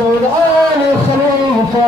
حسن آل خليفة.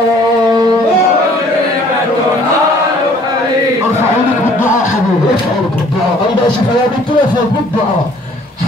أرفع يدك بالدعاء حبيبي. أرفع يدك بالدعاء. أنا أشوف يا بنت بالدعاء.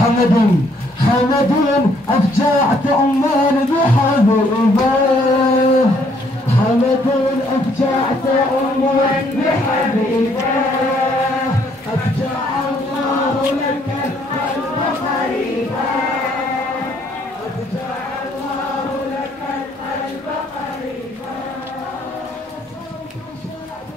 حمد حمد أفجعت عمان بحبيبه حمد أفجعت عمان بحبيبه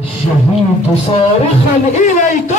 الشهيد صارخا إليك.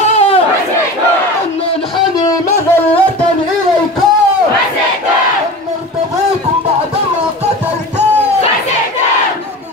أن ننحني مذلة إليك. أن نرتضيكم بعدما قتلت.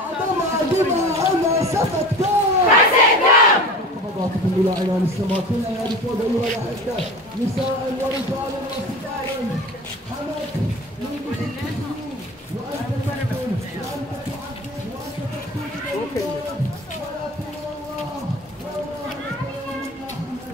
بعدما دماءنا سفكت قبضاتكم إلى عنان السماء. كل أيادي فوق أيها الأحبة نساء ورجالا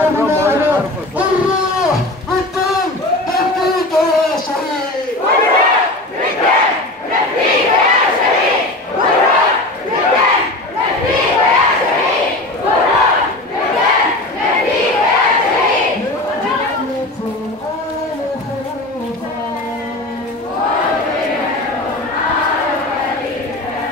Allahu Akbar.